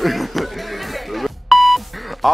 I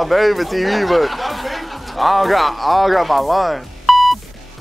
made for TV, but I don't got I don't got my line.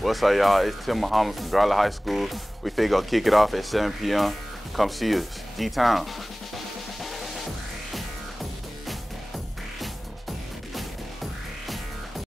What's up, y'all? It's Tim Muhammad from Garland High School. We think I'll kick it off at 7 p.m. Come see us. D Town.